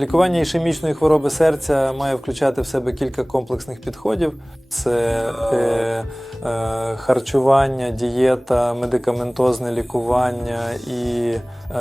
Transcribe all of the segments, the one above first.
Лікування ішемічної хвороби серця має включати в себе кілька комплексних підходів: це е, е, харчування, дієта, медикаментозне лікування і е,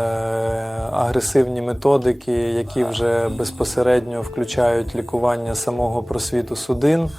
агресивні методики, які вже безпосередньо включають лікування самого просвіту судин.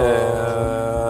е,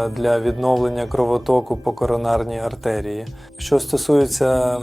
Для відновлення кровотоку по коронарній артерії. Що стосується е,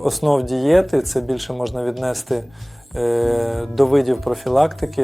основ дієти, це більше можна віднести до видів профілактики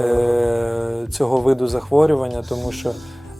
е, цього виду захворювання, тому що,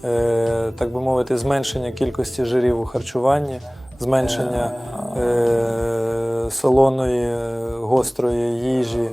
е, так би мовити, зменшення кількості жирів у харчуванні, зменшення е, солоної, е, гострої їжі.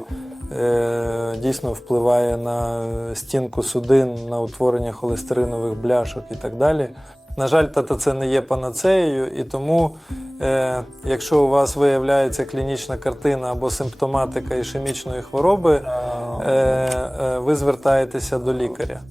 е, Дійсно впливає на стінку судин, на утворення холестеринових бляшок і так далі. На жаль, тата це не є панацеєю, і тому, е, якщо у вас виявляється клінічна картина або симптоматика ішемічної хвороби, е, е, ви звертаєтеся до лікаря.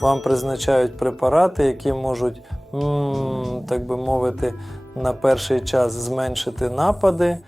Вам призначають препарати, які можуть, м, так би мовити, на перший час зменшити напади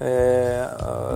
е, е,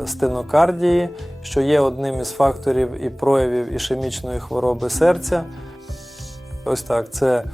стенокардії, що є одним із факторів і проявів ішемічної хвороби серця. Ось так, це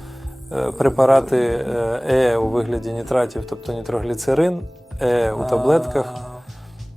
препарати е, у вигляді нітратів, тобто нітрогліцерин, ЕЕ у таблетках.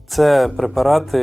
Це препарати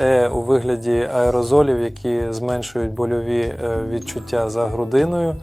ЕЕ у вигляді аерозолів, які зменшують больові е, відчуття за грудиною.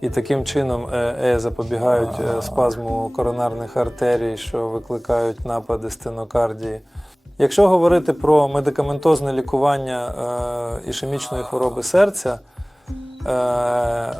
І таким чином е, запобігають е, спазму коронарних артерій, що викликають напади стенокардії. Якщо говорити про медикаментозне лікування е, ішемічної хвороби серця, е,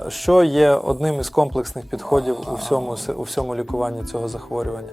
що є одним із комплексних підходів у всьому, у всьому лікуванні цього захворювання.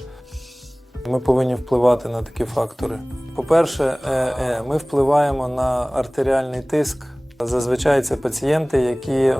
Ми повинні впливати на такі фактори. По-перше, е, е, ми впливаємо на артеріальний тиск. Зазвичай це пацієнти, які е,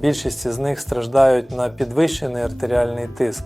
більшість з них страждають на підвищений артеріальний тиск.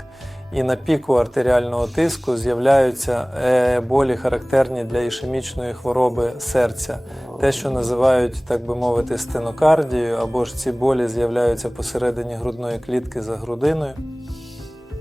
І на піку артеріального тиску з'являються е, болі, характерні для ішемічної хвороби серця, те, що називають, так би мовити, стенокардією, або ж ці болі з'являються посередині грудної клітки за грудиною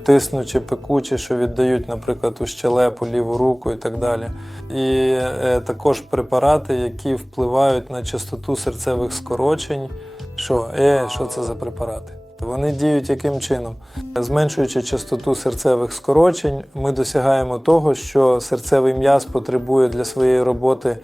тиснучі, пекучі, що віддають, наприклад, у щелепу, ліву руку і так далі. І е, також препарати, які впливають на частоту серцевих скорочень. Що, е, що це за препарати? Вони діють яким чином? Зменшуючи частоту серцевих скорочень, ми досягаємо того, що серцевий м'яз потребує для своєї роботи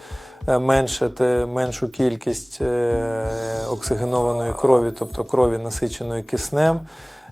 е, меншити меншу кількість е, оксигенованої крові, тобто крові насиченої киснем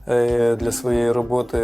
е, для своєї роботи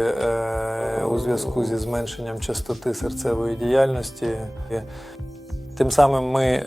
у зв'язку зі зменшенням частоти серцевої діяльності. Тим самим ми е,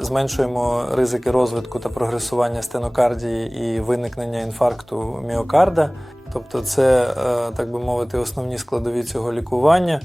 зменшуємо ризики розвитку та прогресування стенокардії і виникнення інфаркту міокарда. Тобто, це, е, так би мовити, основні складові цього лікування.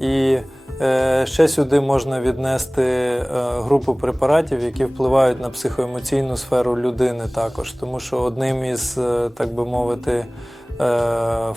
І е, ще сюди можна віднести е, групу препаратів, які впливають на психоемоційну сферу людини також. Тому що одним із, так би мовити,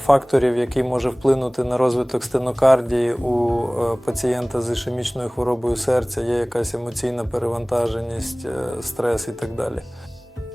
факторів, який може вплинути на розвиток стенокардії у пацієнта з ішемічною хворобою серця, є якась емоційна перевантаженість, стрес і так далі.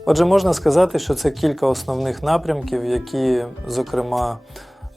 Отже, можна сказати, що це кілька основних напрямків, які, зокрема,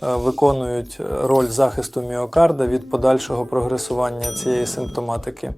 е, виконують роль захисту міокарда від подальшого прогресування цієї симптоматики.